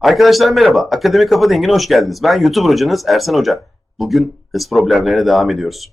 Arkadaşlar merhaba. Akademi Kafa Dengi'ne hoş geldiniz. Ben YouTuber hocanız Ersen Hoca. Bugün hız problemlerine devam ediyoruz.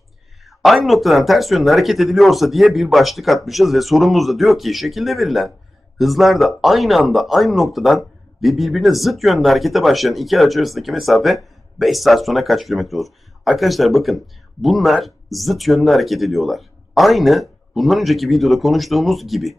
Aynı noktadan ters yönde hareket ediliyorsa diye bir başlık atmışız ve sorumuz da diyor ki şekilde verilen hızlarda aynı anda aynı noktadan ve birbirine zıt yönde harekete başlayan iki araç arasındaki mesafe 5 saat sonra kaç kilometre olur? Arkadaşlar bakın bunlar zıt yönde hareket ediyorlar. Aynı bundan önceki videoda konuştuğumuz gibi.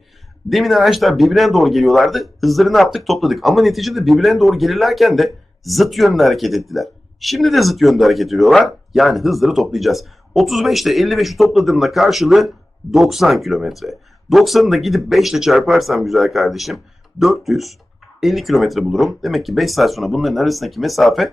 Demin araçlar birbirine doğru geliyorlardı. Hızları ne yaptık? Topladık. Ama neticede birbirine doğru gelirlerken de zıt yönde hareket ettiler. Şimdi de zıt yönde hareket ediyorlar. Yani hızları toplayacağız. 35 ile 55'i topladığımda karşılığı 90 kilometre. 90'ı da gidip 5 ile çarparsam güzel kardeşim 450 kilometre bulurum. Demek ki 5 saat sonra bunların arasındaki mesafe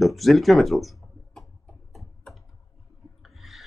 450 kilometre olur.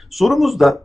Sorumuzda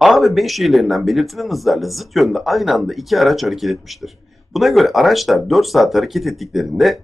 A ve B şehirlerinden belirtilen hızlarla zıt yönde aynı anda iki araç hareket etmiştir. Buna göre araçlar 4 saat hareket ettiklerinde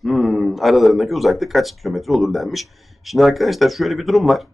hmm, aralarındaki uzaklık kaç kilometre olur denmiş. Şimdi arkadaşlar şöyle bir durum var.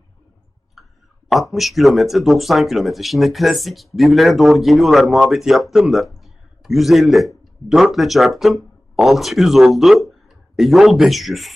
60 kilometre 90 kilometre. Şimdi klasik birbirlerine doğru geliyorlar muhabbeti yaptığımda 150 4 ile çarptım 600 oldu. E, yol 500.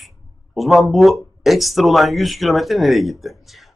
O zaman bu ekstra olan 100 kilometre nereye gitti?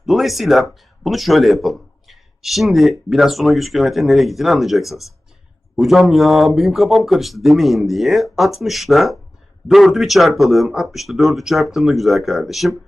Dolayısıyla bunu şöyle yapalım. Şimdi biraz sonra 100 kilometre nereye gittiğini anlayacaksınız. Hocam ya benim kafam karıştı demeyin diye 60 ile 4'ü bir çarpalım. 60 ile 4'ü çarptığımda güzel kardeşim.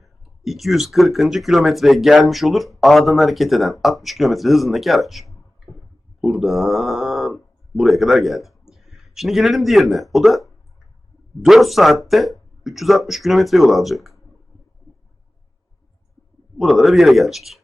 240. kilometreye gelmiş olur. A'dan hareket eden 60 kilometre hızındaki araç. Buradan buraya kadar geldi. Şimdi gelelim diğerine. O da 4 saatte 360 kilometre yol alacak. Buralara bir yere gelecek.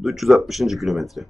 Bu da 360. kilometre.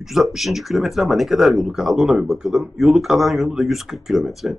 360. kilometre ama ne kadar yolu kaldı ona bir bakalım. Yolu kalan yolu da 140 kilometre.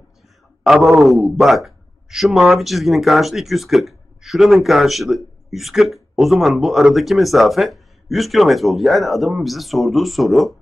Abo bak şu mavi çizginin karşılığı 240. Şuranın karşılığı 140. O zaman bu aradaki mesafe 100 kilometre oldu. Yani adamın bize sorduğu soru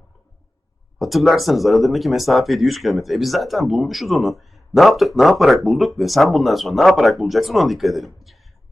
hatırlarsanız aralarındaki mesafeydi 100 kilometre. E biz zaten bulmuşuz onu. Ne yaptık? Ne yaparak bulduk ve sen bundan sonra ne yaparak bulacaksın ona dikkat edelim.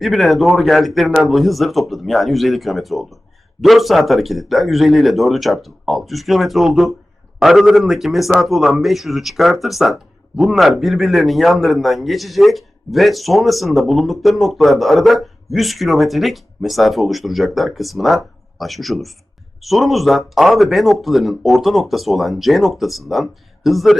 Birbirine doğru geldiklerinden dolayı hızları topladım. Yani 150 kilometre oldu. 4 saat hareket ettiler. 150 ile 4'ü çarptım. 600 kilometre oldu. Aralarındaki mesafe olan 500'ü çıkartırsan bunlar birbirlerinin yanlarından geçecek ve sonrasında bulundukları noktalarda arada 100 kilometrelik mesafe oluşturacaklar kısmına aşmış olursun. Sorumuzda A ve B noktalarının orta noktası olan C noktasından hızları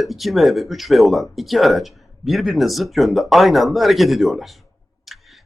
2V ve 3V olan iki araç birbirine zıt yönde aynı anda hareket ediyorlar.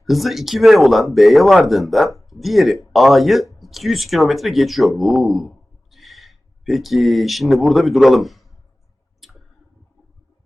Hızı 2V olan B'ye vardığında diğeri A'yı 200 kilometre geçiyor. Vuu. Peki şimdi burada bir duralım.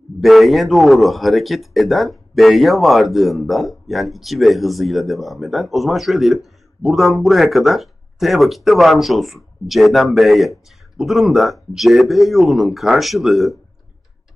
B'ye doğru hareket eden B'ye vardığında yani 2V hızıyla devam eden o zaman şöyle diyelim. Buradan buraya kadar T vakitte varmış olsun. C'den B'ye. Bu durumda CB yolunun karşılığı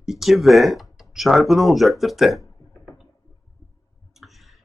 2V çarpı ne olacaktır? T.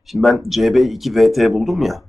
Şimdi ben CB'yi 2VT buldum ya.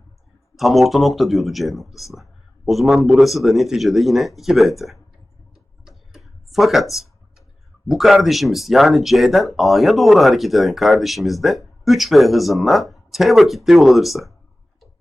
Tam orta nokta diyordu C noktasına. O zaman burası da neticede yine 2VT. Fakat bu kardeşimiz yani C'den A'ya doğru hareket eden kardeşimiz de 3V hızınla T vakitte yol alırsa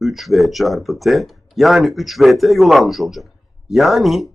3V çarpı T yani 3VT yol almış olacak. Yani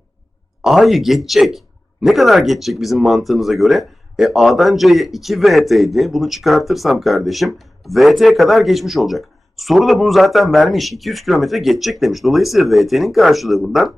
A'yı geçecek. Ne kadar geçecek bizim mantığımıza göre? E, A'dan C'ye 2VT idi. Bunu çıkartırsam kardeşim VT kadar geçmiş olacak. Soru da bunu zaten vermiş. 200 kilometre geçecek demiş. Dolayısıyla VT'nin karşılığı bundan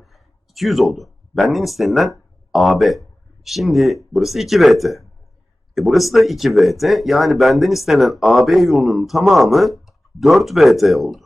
200 oldu. Benden istenilen AB. Şimdi burası 2VT. E burası da 2VT. Yani benden istenen AB yolunun tamamı 4VT oldu.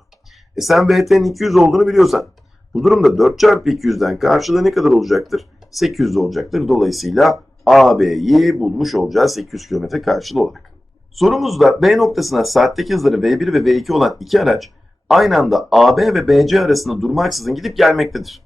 E sen VT'nin 200 olduğunu biliyorsan bu durumda 4 çarpı 200'den karşılığı ne kadar olacaktır? 800 olacaktır. Dolayısıyla AB'yi bulmuş olacağız 800 kilometre karşılığı olarak. Sorumuzda B noktasına saatteki hızları V1 ve V2 olan iki araç aynı anda AB ve BC arasında durmaksızın gidip gelmektedir.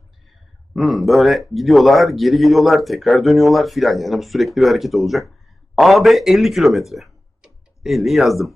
Hmm, böyle gidiyorlar, geri geliyorlar, tekrar dönüyorlar filan. Yani bu sürekli bir hareket olacak. AB 50 kilometre. 50 yazdım.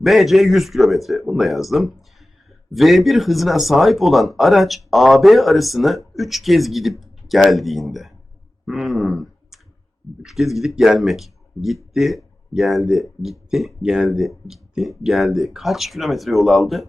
BC 100 kilometre. Bunu da yazdım. V1 hızına sahip olan araç AB arasını 3 kez gidip geldiğinde. Hmm. 3 kez gidip gelmek. Gitti, geldi, gitti, geldi, gitti, geldi. Kaç kilometre yol aldı?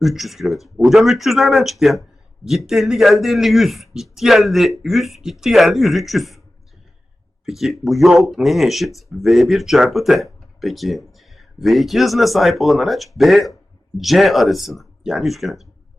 300 kilometre. Hocam 300 nereden çıktı ya? Gitti 50, geldi 50, 100. Gitti geldi 100, gitti geldi 100, 300. Peki bu yol neye eşit? V1 çarpı T. Peki V2 hızına sahip olan araç B C arasını yani 100 km.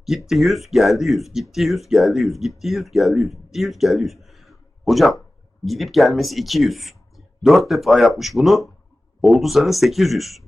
Gitti 100, geldi 100. Gitti 100, geldi 100. Gitti 100, geldi 100. Gitti 100, geldi 100. Hocam gidip gelmesi 200. 4 defa yapmış bunu. Oldu sana 800.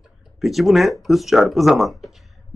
Peki bu ne? Hız çarpı zaman.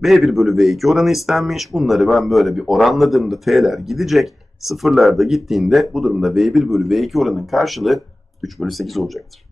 V1 bölü V2 oranı istenmiş. Bunları ben böyle bir oranladığımda T'ler gidecek. Sıfırlar da gittiğinde bu durumda V1 bölü V2 oranının karşılığı 3 bölü 8 olacaktır.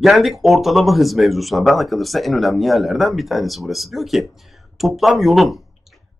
Geldik ortalama hız mevzusuna. Bana kalırsa en önemli yerlerden bir tanesi burası. Diyor ki toplam yolun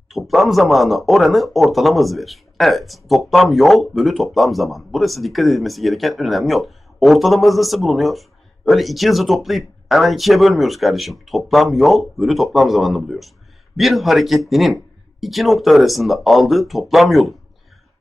toplam zamanı oranı ortalama hız verir. Evet toplam yol bölü toplam zaman. Burası dikkat edilmesi gereken en önemli yol. Ortalama hız nasıl bulunuyor? Öyle iki hızı toplayıp hemen ikiye bölmüyoruz kardeşim. Toplam yol bölü toplam zamanını buluyoruz. Bir hareketlinin iki nokta arasında aldığı toplam yolu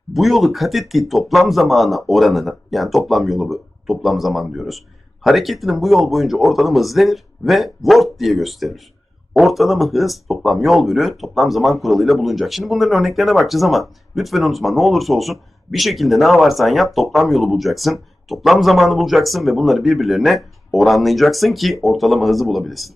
bu yolu kat ettiği toplam zamana oranını yani toplam yolu toplam zaman diyoruz. Hareketinin bu yol boyunca ortalama hız denir ve Word diye gösterilir. Ortalama hız toplam yol bölü toplam zaman kuralıyla bulunacak. Şimdi bunların örneklerine bakacağız ama lütfen unutma ne olursa olsun bir şekilde ne yaparsan yap toplam yolu bulacaksın. Toplam zamanı bulacaksın ve bunları birbirlerine oranlayacaksın ki ortalama hızı bulabilirsin.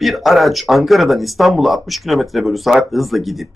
Bir araç Ankara'dan İstanbul'a 60 km bölü saat hızla gidip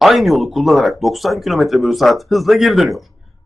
aynı yolu kullanarak 90 km bölü saat hızla geri dönüyor.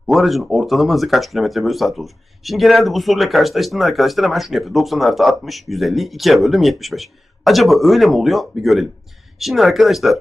Bu aracın ortalama hızı kaç kilometre bölü saat olur? Şimdi genelde bu soruyla karşılaştığında arkadaşlar hemen şunu yapıyor. 90 artı 60, 150, 2'ye böldüm 75. Acaba öyle mi oluyor? Bir görelim. Şimdi arkadaşlar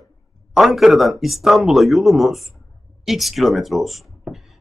Ankara'dan İstanbul'a yolumuz x kilometre olsun.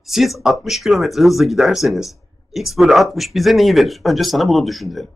Siz 60 kilometre hızla giderseniz x bölü 60 bize neyi verir? Önce sana bunu düşündürelim.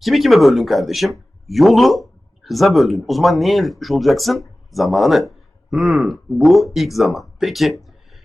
Kimi kime böldün kardeşim? Yolu hıza böldün. O zaman neye etmiş olacaksın? Zamanı. Hmm, bu ilk zaman. Peki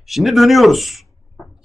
şimdi dönüyoruz.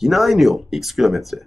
Yine aynı yol x kilometre.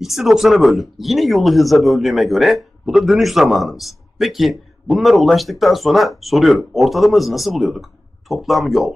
X'i 90'a böldüm. Yine yolu hıza böldüğüme göre bu da dönüş zamanımız. Peki bunlara ulaştıktan sonra soruyorum. Ortalama hızı nasıl buluyorduk? Toplam yol.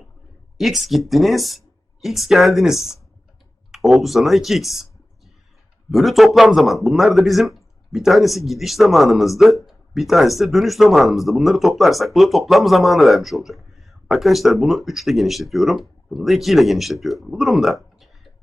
X gittiniz, X geldiniz. Oldu sana 2X. Bölü toplam zaman. Bunlar da bizim bir tanesi gidiş zamanımızdı. Bir tanesi de dönüş zamanımızdı. Bunları toplarsak bu da toplam zamanı vermiş olacak. Arkadaşlar bunu 3 ile genişletiyorum. Bunu da 2 ile genişletiyorum. Bu durumda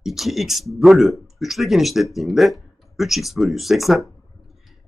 2x bölü 3 ile genişlettiğimde 3x bölü 180.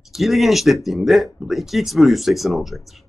2 ile genişlettiğimde bu da 2x bölü 180 olacaktır.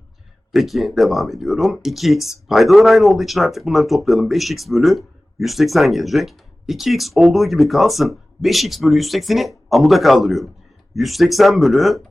Peki devam ediyorum. 2x paydalar aynı olduğu için artık bunları toplayalım. 5x bölü 180 gelecek. 2x olduğu gibi kalsın. 5x bölü 180'i amuda kaldırıyorum. 180 bölü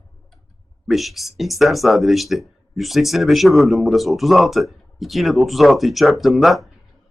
5x. x'ler sadeleşti. 180'i 5'e böldüm burası 36. 2 ile de 36'yı çarptığımda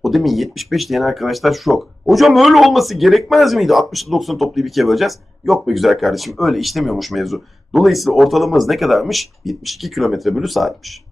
o demin 75 diyen arkadaşlar şok. Hocam öyle olması gerekmez miydi? 60 ile 90'ı toplayıp ikiye böleceğiz. Yok be güzel kardeşim öyle işlemiyormuş mevzu. Dolayısıyla ortalama hız ne kadarmış? 72 km bölü saatmiş.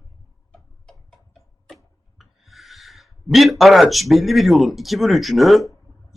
Bir araç belli bir yolun 2 bölü 3'ünü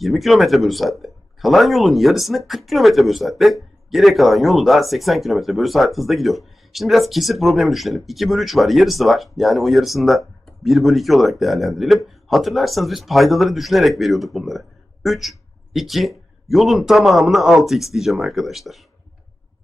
20 km bölü saatte, kalan yolun yarısını 40 km bölü saatte, geriye kalan yolu da 80 km bölü saat hızla gidiyor. Şimdi biraz kesir problemi düşünelim. 2 bölü 3 var, yarısı var. Yani o yarısında 1 bölü 2 olarak değerlendirelim. Hatırlarsanız biz paydaları düşünerek veriyorduk bunlara. 3, 2, yolun tamamına 6x diyeceğim arkadaşlar.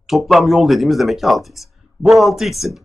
Toplam yol dediğimiz demek ki 6x. Bu 6x'in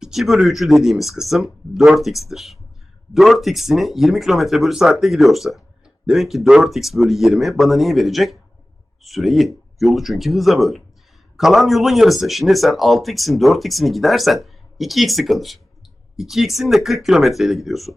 2 bölü 3'ü dediğimiz kısım 4x'tir. 4x'ini 20 km bölü saatte gidiyorsa demek ki 4x bölü 20 bana neyi verecek? Süreyi. Yolu çünkü hıza böl. Kalan yolun yarısı. Şimdi sen 6x'in 4x'ini gidersen 2x'i kalır. 2x'in de 40 kilometre ile gidiyorsun.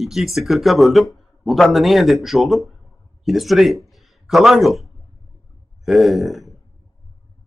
2x'i 40'a böldüm. Buradan da neyi elde etmiş oldum? Yine süreyi. Kalan yol. He.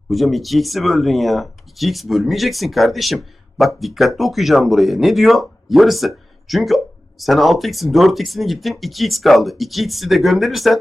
Hocam 2x'i böldün ya. 2x bölmeyeceksin kardeşim. Bak dikkatli okuyacağım buraya. Ne diyor? Yarısı. Çünkü sen 6x'in 4x'ini gittin 2x kaldı. 2x'i de gönderirsen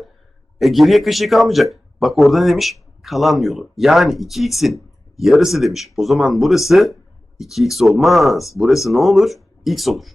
e, geriye kaşığı kalmayacak. Bak orada ne demiş? Kalan yolu. Yani 2x'in yarısı demiş. O zaman burası 2x olmaz. Burası ne olur? x olur.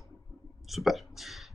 Süper.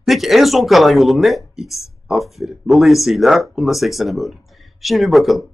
Peki en son kalan yolun ne? x. Aferin. Dolayısıyla bunu da 80'e böldüm. Şimdi bakalım.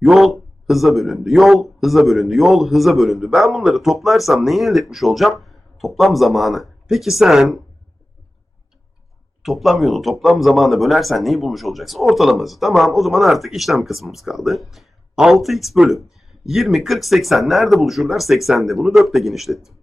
Yol hıza bölündü. Yol hıza bölündü. Yol hıza bölündü. Ben bunları toplarsam neyi elde etmiş olacağım? Toplam zamanı. Peki sen toplam yolu toplam zamanı bölersen neyi bulmuş olacaksın? Ortalaması. Tamam o zaman artık işlem kısmımız kaldı. 6x bölü 20, 40, 80. Nerede buluşurlar? 80'de. Bunu 4 ile genişlettim.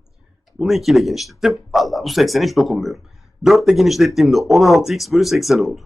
Bunu 2 ile genişlettim. Vallahi bu 80'e hiç dokunmuyorum. 4 ile genişlettiğimde 16x bölü 80 oldu.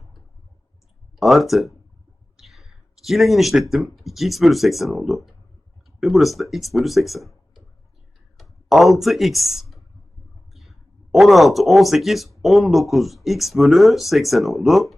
Artı 2 ile genişlettim. 2x bölü 80 oldu. Ve burası da x bölü 80. 6x 16, 18, 19 x bölü 80 oldu.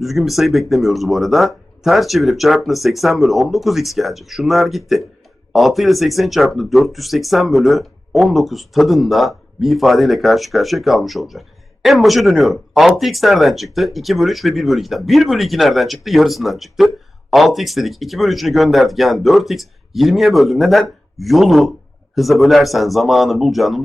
Düzgün bir sayı beklemiyoruz bu arada. Ters çevirip çarptığında 80 bölü 19x gelecek. Şunlar gitti. 6 ile 80 çarptığında 480 bölü 19 tadında bir ifadeyle karşı karşıya kalmış olacak. En başa dönüyorum. 6x nereden çıktı? 2 bölü 3 ve 1 bölü 2'den. 1 bölü 2 nereden çıktı? Yarısından çıktı. 6x dedik. 2 bölü 3'ünü gönderdik. Yani 4x. 20'ye böldüm. Neden? Yolu hıza bölersen zamanı bulacağını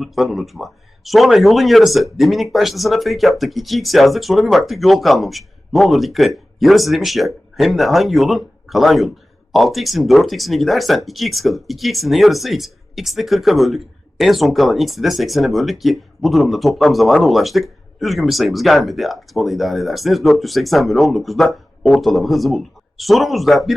lütfen unutma. Sonra yolun yarısı. Demin ilk başta sana fake yaptık. 2x yazdık. Sonra bir baktık yol kalmamış. Ne olur dikkat et. Yarısı demiş ya. Hem de hangi yolun? Kalan yolun. 6x'in 4x'ini gidersen 2x kalır. 2x'in de yarısı x. X'i de 40'a böldük. En son kalan x'i de 80'e böldük ki bu durumda toplam zamana ulaştık. Düzgün bir sayımız gelmedi. Artık onu idare edersiniz. 480 bölü 19'da ortalama hızı bulduk. Sorumuzda bir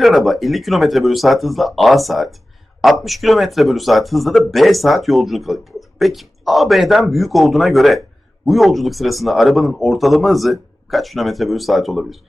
araba 50 km bölü saat hızla A saat, 60 km bölü saat hızla da B saat yolculuk yapıyor. Peki A B'den büyük olduğuna göre bu yolculuk sırasında arabanın ortalama hızı kaç kilometre bölü saat olabilir?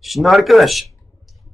Şimdi arkadaş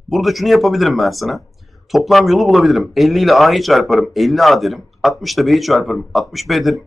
burada şunu yapabilirim ben sana. Toplam yolu bulabilirim. 50 ile A'yı çarparım 50A derim. 60 ile B'yi çarparım 60B derim.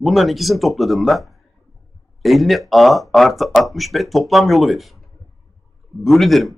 Bunların ikisini topladığımda 50A artı 60B toplam yolu verir. Bölü derim.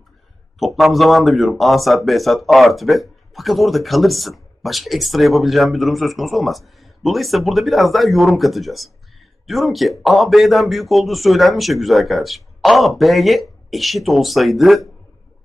Toplam zaman da biliyorum. A saat, B saat, A artı B. Fakat orada kalırsın. Başka ekstra yapabileceğim bir durum söz konusu olmaz. Dolayısıyla burada biraz daha yorum katacağız. Diyorum ki A B'den büyük olduğu söylenmiş ya güzel kardeşim. A B'ye eşit olsaydı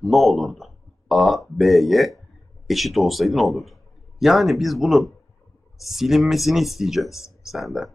ne olurdu? A B'ye eşit olsaydı ne olurdu? Yani biz bunun silinmesini isteyeceğiz senden.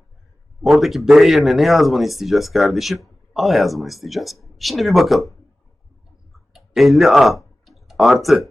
Oradaki B yerine ne yazmanı isteyeceğiz kardeşim? A yazmanı isteyeceğiz. Şimdi bir bakalım. 50A artı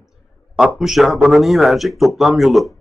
60A bana neyi verecek? Toplam yolu.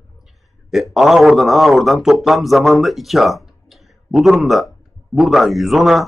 E, A oradan A oradan toplam zamanda 2A. Bu durumda buradan 110A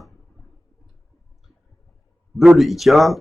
bölü 2A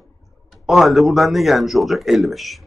o halde buradan ne gelmiş olacak? 55.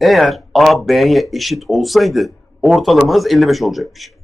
Eğer A B'ye eşit olsaydı ortalama hız 55 olacakmış.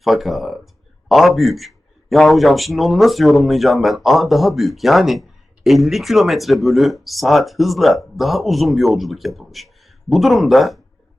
Fakat A büyük. Ya hocam şimdi onu nasıl yorumlayacağım ben? A daha büyük. Yani 50 kilometre bölü saat hızla daha uzun bir yolculuk yapılmış. Bu durumda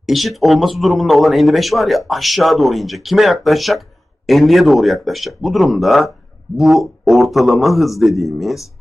eşit olması durumunda olan 55 var ya aşağı doğru inecek. Kime yaklaşacak? 50'ye doğru yaklaşacak. Bu durumda bu ortalama hız dediğimiz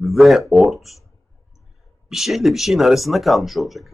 V ort bir şeyle bir şeyin arasında kalmış olacak.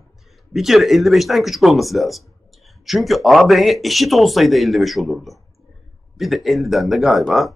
Bir kere 55'ten küçük olması lazım. Çünkü AB'ye eşit olsaydı 55 olurdu. Bir de 50'den de galiba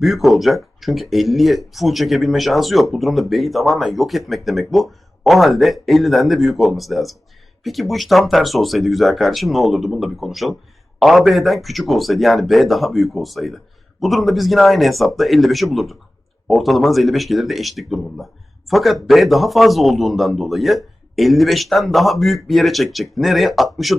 büyük olacak. Çünkü 50'ye full çekebilme şansı yok. Bu durumda B'yi tamamen yok etmek demek bu. O halde 50'den de büyük olması lazım. Peki bu iş tam tersi olsaydı güzel kardeşim ne olurdu? Bunu da bir konuşalım. A B'den küçük olsaydı yani B daha büyük olsaydı. Bu durumda biz yine aynı hesapta 55'i bulurduk. Ortalamanız 55 gelirdi eşitlik durumunda. Fakat B daha fazla olduğundan dolayı 55'ten daha büyük bir yere çekecekti. Nereye? 60'a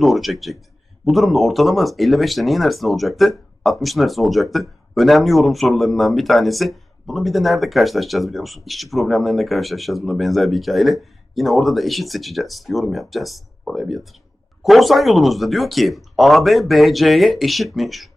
doğru çekecekti. Bu durumda ortalamanız 55 ile neyin arasında olacaktı? 60'ın arasında olacaktı. Önemli yorum sorularından bir tanesi. Bunu bir de nerede karşılaşacağız biliyor musun? İşçi problemlerinde karşılaşacağız buna benzer bir hikayeyle. Yine orada da eşit seçeceğiz. Yorum yapacağız. Oraya bir yatır. Korsan yolumuzda diyor ki AB BC'ye eşitmiş.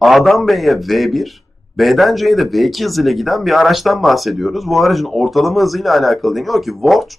A'dan B'ye V1, B'den C'ye de V2 hızıyla giden bir araçtan bahsediyoruz. Bu aracın ortalama hızıyla alakalı deniyor ki Volt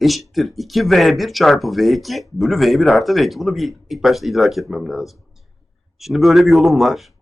eşittir 2V1 çarpı V2 bölü V1 artı V2. Bunu bir ilk başta idrak etmem lazım. Şimdi böyle bir yolum var.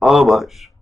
A var.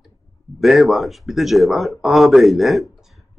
B var. Bir de C var. AB ile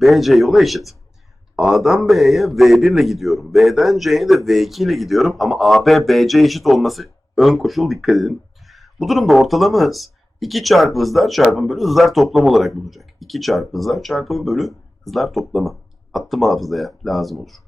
BC yolu eşit. A'dan B'ye V1 ile gidiyorum. B'den C'ye de V2 ile gidiyorum. Ama AB BC eşit olması ön koşul dikkat edin. Bu durumda ortalama hız 2 çarpı hızlar çarpımı bölü hızlar toplamı olarak bulunacak. 2 çarpı hızlar çarpımı bölü hızlar toplamı. Attım hafızaya lazım olur.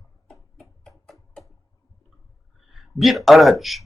Bir araç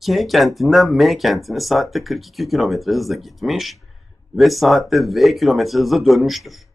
K kentinden M kentine saatte 42 km hızla gitmiş ve saatte V kilometre hızla dönmüştür.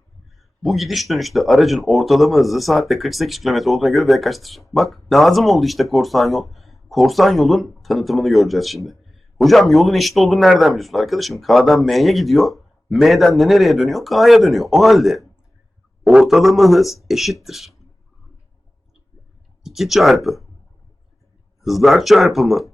Bu gidiş dönüşte aracın ortalama hızı saatte 48 km olduğuna göre V kaçtır? Bak lazım oldu işte korsan yol. Korsan yolun tanıtımını göreceğiz şimdi. Hocam yolun eşit olduğunu nereden biliyorsun arkadaşım? K'dan M'ye gidiyor. M'den de nereye dönüyor? K'ya dönüyor. O halde ortalama hız eşittir. 2 çarpı hızlar çarpımı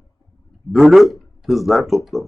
bölü hızlar toplamı.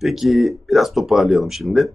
Peki biraz toparlayalım şimdi.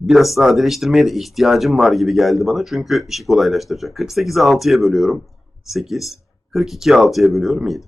Biraz sadeleştirmeye de ihtiyacım var gibi geldi bana. Çünkü işi kolaylaştıracak. 48'i 6'ya bölüyorum. 8. 42'yi 6'ya bölüyorum 7.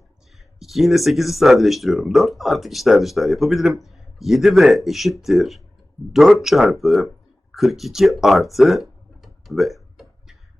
2 ile 8'i sadeleştiriyorum. 4 artık içler dışlar yapabilirim. 7v eşittir. 4 çarpı 42 artı v.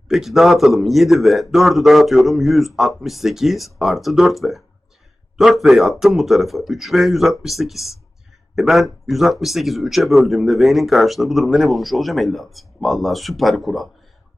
Peki dağıtalım. 7v. 4'ü dağıtıyorum. 168 artı 4v. 4v'yi attım bu tarafa. 3v 168. E ben 168'i 3'e böldüğümde v'nin karşılığında bu durumda ne bulmuş olacağım? 56. Vallahi süper kural.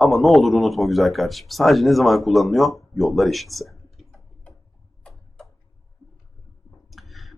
Ama ne olur unutma güzel kardeşim. Sadece ne zaman kullanılıyor? Yollar eşitse.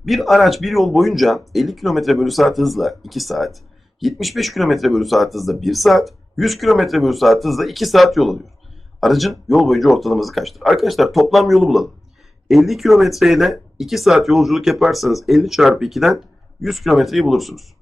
Bir araç bir yol boyunca 50 km bölü saat hızla 2 saat, 75 km bölü saat hızla 1 saat, 100 km bölü saat hızla 2 saat yol alıyor. Aracın yol boyunca ortalaması kaçtır? Arkadaşlar toplam yolu bulalım. 50 kilometre ile 2 saat yolculuk yaparsanız 50 çarpı 2'den 100 kilometreyi bulursunuz.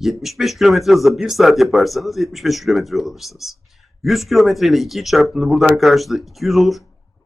75 kilometre hızla 1 saat yaparsanız 75 kilometre yol alırsınız. 100 kilometre ile 2'yi çarptığında buradan karşılığı 200 olur.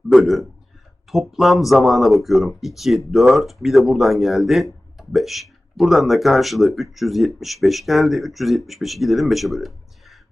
Bölü. Toplam zamana bakıyorum. 2, 4, bir de buradan geldi 5. Buradan da karşılığı 375 geldi. 375'i gidelim 5'e bölelim.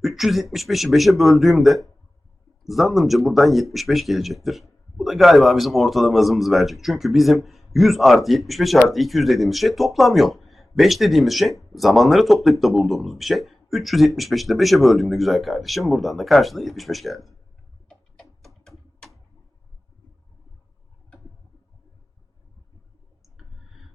375'i 5'e böldüğümde zannımca buradan 75 gelecektir. Bu da galiba bizim ortalama hızımız verecek. Çünkü bizim 100 artı 75 artı 200 dediğimiz şey toplam yol. 5 dediğimiz şey zamanları toplayıp da bulduğumuz bir şey. 375'i de 5'e böldüğümde güzel kardeşim buradan da karşılığı 75 geldi.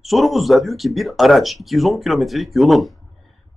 Sorumuzda diyor ki bir araç 210 kilometrelik yolun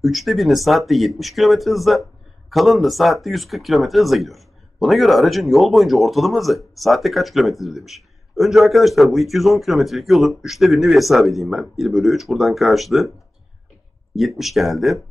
üçte birini saatte 70 kilometre hızla, kalanı da saatte 140 kilometre hızla gidiyor. Buna göre aracın yol boyunca ortalama hızı saatte kaç kilometredir demiş. Önce arkadaşlar bu 210 kilometrelik yolun üçte birini bir hesap edeyim ben. 1 bölü 3 buradan karşılığı 70 geldi.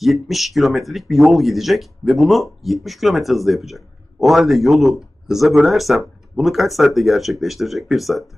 70 kilometrelik bir yol gidecek ve bunu 70 kilometre hızla yapacak. O halde yolu hıza bölersem bunu kaç saatte gerçekleştirecek? 1 saatte.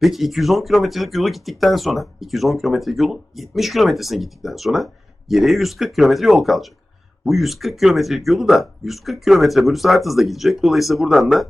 Peki 210 kilometrelik yolu gittikten sonra 210 kilometrelik yolun 70 kilometresine gittikten sonra geriye 140 kilometre yol kalacak. Bu 140 kilometrelik yolu da 140 kilometre bölü saat hızla gidecek. Dolayısıyla buradan da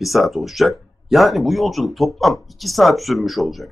1 saat oluşacak. Yani bu yolculuk toplam 2 saat sürmüş olacak.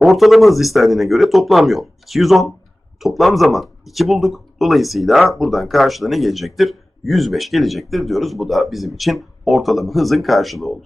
Ortalama hız istendiğine göre toplam yol 210, toplam zaman 2 bulduk. Dolayısıyla buradan karşılığı ne gelecektir? 105 gelecektir diyoruz. Bu da bizim için ortalama hızın karşılığı oldu.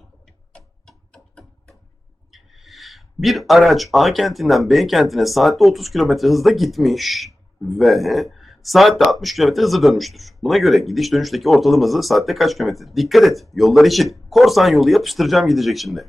Bir araç A kentinden B kentine saatte 30 km hızla gitmiş ve saatte 60 km hızla dönmüştür. Buna göre gidiş dönüşteki ortalama hızı saatte kaç kilometre? Dikkat et yollar için. Korsan yolu yapıştıracağım gidecek şimdi.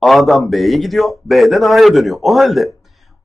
A'dan B'ye gidiyor, B'den A'ya dönüyor. O halde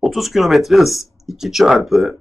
30 km hız 2 çarpı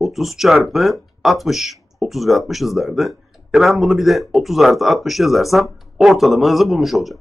30 çarpı 60. 30 ve 60 hızlardı. E ben bunu bir de 30 artı 60 yazarsam ortalama hızı bulmuş olacağım.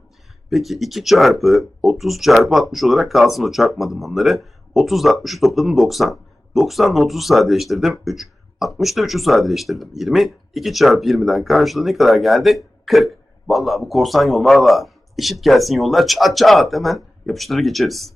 Peki 2 çarpı 30 çarpı 60 olarak kalsın o çarpmadım onları. 30 ile 60'ı topladım 90. 90 ile 30'u sadeleştirdim 3. 60 ile 3'ü sadeleştirdim 20. 2 çarpı 20'den karşılığı ne kadar geldi? 40. Vallahi bu korsan yol valla. Eşit gelsin yollar çat çat hemen yapıştırır geçeriz.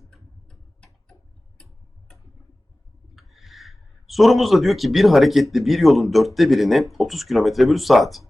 Sorumuzda diyor ki bir hareketli bir yolun dörtte birini 30 km bölü saat,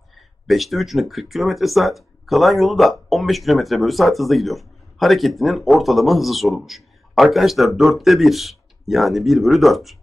beşte üçünü 40 km saat, kalan yolu da 15 km bölü saat hızla gidiyor. Hareketlinin ortalama hızı sorulmuş. Arkadaşlar dörtte bir yani 1 bölü 4.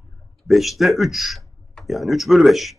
5'te 3 yani 3 bölü 5.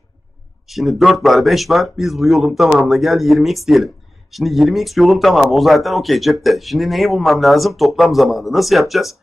Şimdi 4 var 5 var. Biz bu yolun tamamına gel 20x diyelim. Şimdi 20x yolun tamamı o zaten okey cepte. Şimdi neyi bulmam lazım? Toplam zamanı. Nasıl yapacağız?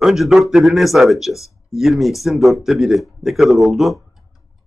Önce 4'te 1'ini hesap edeceğiz. 20x'in 4'te 1'i. Ne kadar oldu?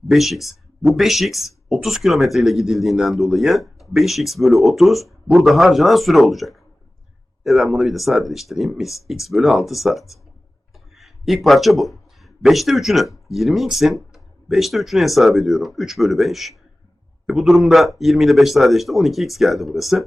5x. Bu 5x 30 kilometre ile gidildiğinden dolayı 5x bölü 30 burada harcanan süre olacak. E ben bunu bir de sadeleştireyim. Mis. x bölü 6 saat. İlk parça bu. 5'te 3'ünü 20x'in 5'te 3'ünü hesap ediyorum. 3 bölü 5. E bu durumda 20 ile 5 sadeleşti. 12x geldi burası.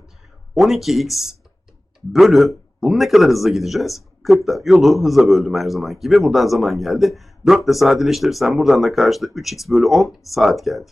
12x bölü bunu ne kadar hızla gideceğiz? 40'ta. Yolu hıza böldüm her zaman gibi. Buradan zaman geldi. 4 ile sadeleştirirsem buradan da karşıda 3x bölü 10 saat geldi.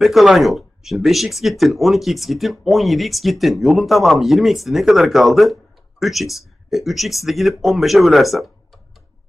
Ve kalan yol. Şimdi 5x gittin, 12x gittin, 17x gittin. Yolun tamamı 20x'ti. Ne kadar kaldı? 3x. E, 3x'i de gidip 15'e bölersem.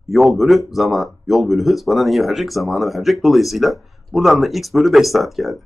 Yol bölü zaman, yol bölü hız bana neyi verecek? Zamanı verecek. Dolayısıyla buradan da x bölü 5 saat geldi.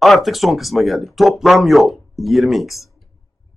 Artık son kısma geldik. Toplam yol 20x.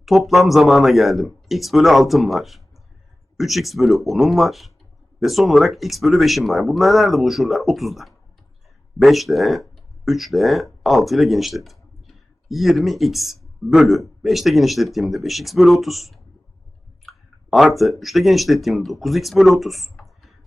Toplam zamana geldim. x bölü 6'm var. 3x bölü 10'um var. Ve son olarak x bölü 5'im var. Bunlar nerede buluşurlar? 30'da. 5 ile 3 ile 6 ile genişlettim. 20x bölü 5'te genişlettiğimde 5x bölü 30 artı 3'te genişlettiğimde 9x bölü 30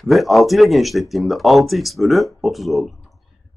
ve 6 ile genişlettiğimde 6x bölü 30 oldu.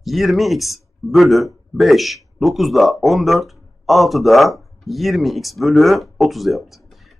20x bölü 5, 9 daha 14, 6 daha 20x bölü 30 yaptı.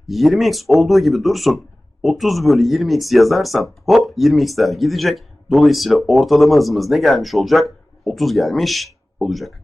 20x olduğu gibi dursun. 30 bölü 20x yazarsam hop 20x'ler gidecek. Dolayısıyla ortalama hızımız ne gelmiş olacak? 30 gelmiş olacak.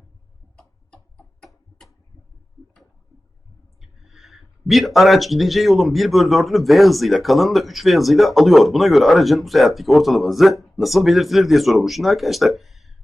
Bir araç gideceği yolun 1 bölü 4'ünü V hızıyla kalanını da 3 V hızıyla alıyor. Buna göre aracın bu seyahatteki ortalama hızı nasıl belirtilir diye sorulmuş. Şimdi arkadaşlar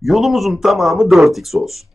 yolumuzun tamamı 4x olsun.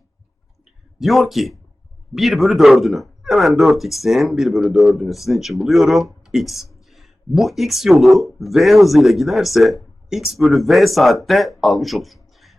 Diyor ki 1 bölü 4'ünü hemen 4x'in 1 bölü 4'ünü sizin için buluyorum. x. Bu x yolu V hızıyla giderse x bölü V saatte almış olur.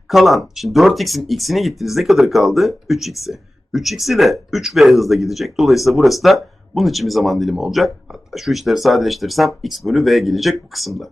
Kalan şimdi 4x'in x'ine gittiniz ne kadar kaldı? 3x'e. 3x ile 3v hızla gidecek. Dolayısıyla burası da bunun için bir zaman dilimi olacak. Hatta şu işleri sadeleştirirsem x bölü v gelecek bu kısımda.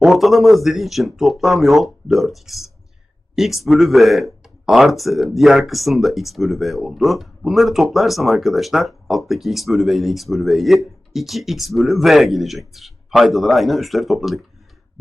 Ortalama hız dediği için toplam yol 4x. x bölü v artı diğer kısım da x bölü v oldu. Bunları toplarsam arkadaşlar alttaki x bölü v ile x bölü v'yi 2x bölü v gelecektir. Paydaları aynı üstleri topladık.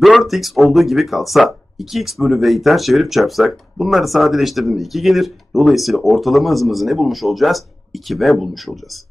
4x olduğu gibi kalsa 2x bölü v'yi ters çevirip çarpsak bunları sadeleştirdiğimde 2 gelir. Dolayısıyla ortalama hızımızı ne bulmuş olacağız? 2v bulmuş olacağız.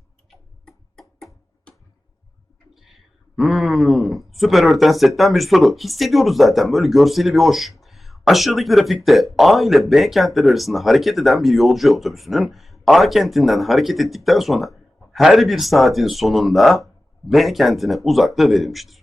Hmm, süper öğreten setten bir soru. Hissediyoruz zaten böyle görseli bir hoş. Aşağıdaki grafikte A ile B kentler arasında hareket eden bir yolcu otobüsünün A kentinden hareket ettikten sonra her bir saatin sonunda B kentine uzaklığı verilmiştir.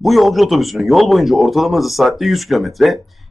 Bu yolcu otobüsünün yol boyunca ortalama hızı saatte 100 km,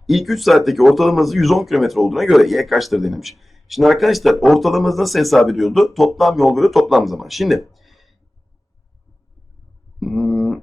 ilk 3 saatteki ortalama hızı 110 km olduğuna göre Y kaçtır denilmiş. Şimdi arkadaşlar ortalama hızı nasıl hesap ediyordu? Toplam yol bölü toplam zaman. Şimdi hmm,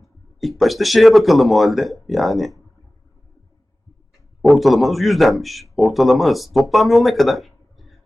ilk başta şeye bakalım o halde. Yani ortalama hız 100 denmiş. Ortalama hız. Toplam yol ne kadar?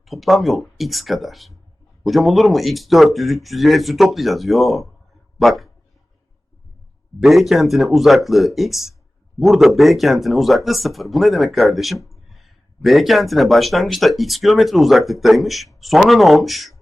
Toplam yol x kadar. Hocam olur mu? x 400, 300 hepsini toplayacağız. Yo. Bak B kentine uzaklığı x. Burada B kentine uzaklığı 0. Bu ne demek kardeşim? B kentine başlangıçta x kilometre uzaklıktaymış. Sonra ne olmuş?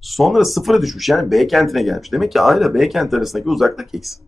Sonra sıfıra düşmüş. Yani B kentine gelmiş. Demek ki A ile B kent arasındaki uzaklık x.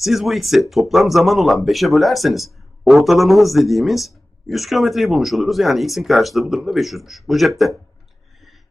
Siz bu x'i toplam zaman olan 5'e bölerseniz ortalama hız dediğimiz 100 kilometreyi bulmuş oluruz. Yani x'in karşılığı bu durumda 500'müş. Bu cepte.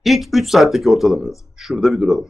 İlk 3 saatteki ortalama hız. Şurada bir duralım.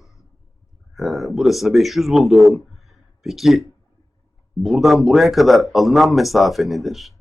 Ha, burasını 500 buldum. Peki buradan buraya kadar alınan mesafe nedir?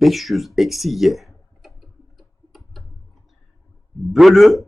500 eksi y. Bölü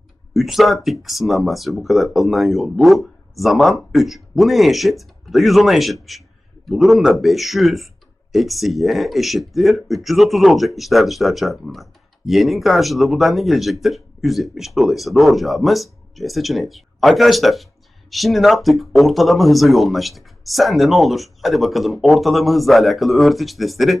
3 saatlik kısımdan bahsediyor. Bu kadar alınan yol. Bu zaman 3. Bu neye eşit? Bu da 110'a eşitmiş. Bu durumda 500 eksi y eşittir 330 olacak içler dışlar çarpımından. Y'nin karşılığı buradan ne gelecektir? 170. Dolayısıyla doğru cevabımız C seçeneğidir. Arkadaşlar şimdi ne yaptık? Ortalama hıza yoğunlaştık. Sen de ne olur? Hadi bakalım ortalama hızla alakalı öğretici testleri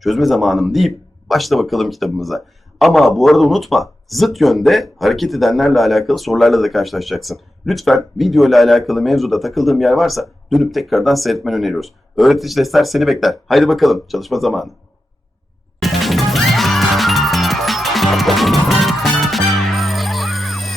çözme zamanım deyip başla bakalım kitabımıza. Ama bu arada unutma zıt yönde hareket edenlerle alakalı sorularla da karşılaşacaksın. Lütfen video ile alakalı mevzuda takıldığım yer varsa dönüp tekrardan seyretmeni öneriyoruz. Öğretici testler seni bekler. Haydi bakalım çalışma zamanı.